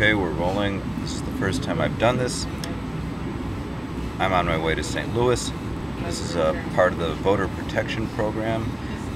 Okay, we're rolling. This is the first time I've done this. I'm on my way to St. Louis. This is a part of the voter protection program.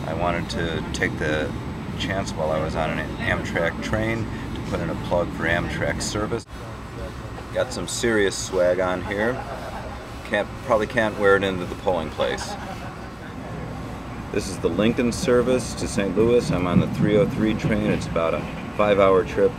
I wanted to take the chance while I was on an Amtrak train to put in a plug for Amtrak service. Got some serious swag on here. Can't probably can't wear it into the polling place. This is the Lincoln service to St. Louis. I'm on the 303 train. It's about a five-hour trip.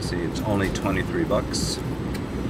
Can see it's only 23 bucks.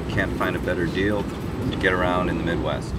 Can't find a better deal to get around in the Midwest.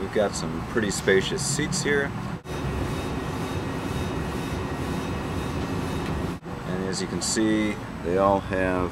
We've got some pretty spacious seats here. And as you can see, they all have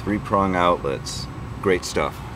three prong outlets. Great stuff.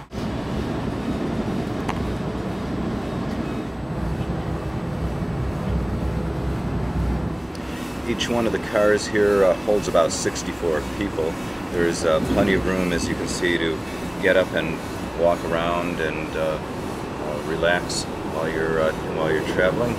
Each one of the cars here uh, holds about 64 people. There's uh, plenty of room, as you can see, to get up and walk around and uh, uh relax while you're uh, while you're traveling.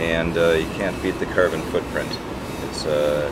and uh, you can't beat the carbon footprint. It's a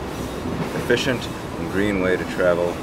efficient and green way to travel.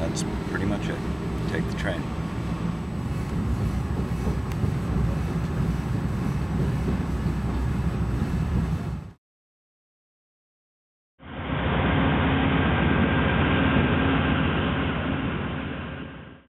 That's pretty much it take the train.